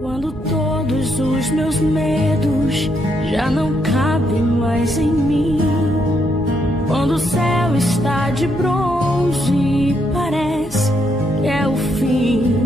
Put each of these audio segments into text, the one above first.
Quando todos os meus medos já não cabem mais em mim. Quando o céu está de bronze e parece que é o fim.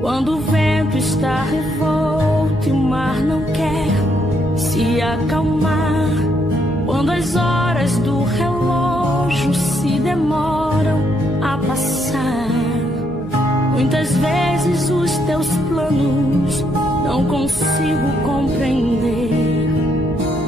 Quando o vento está revolto e o mar não quer se acalmar. Quando as horas do relógio vezes os teus planos não consigo compreender,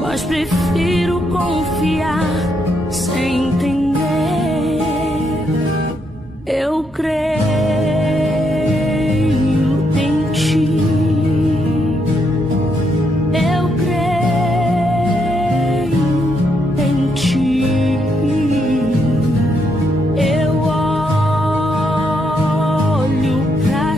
mas prefiro confiar sem entender. Eu creio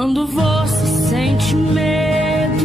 Quando você sente medo,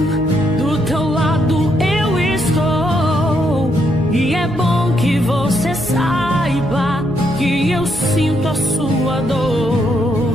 do teu lado eu estou. E é bom que você saiba que eu sinto a sua dor.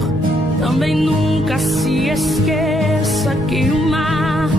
Também nunca se esqueça que o mar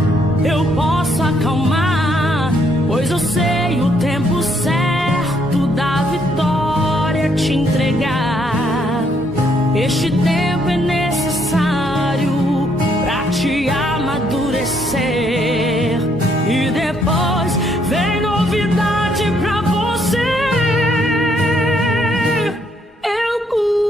eu posso acalmar, pois eu sei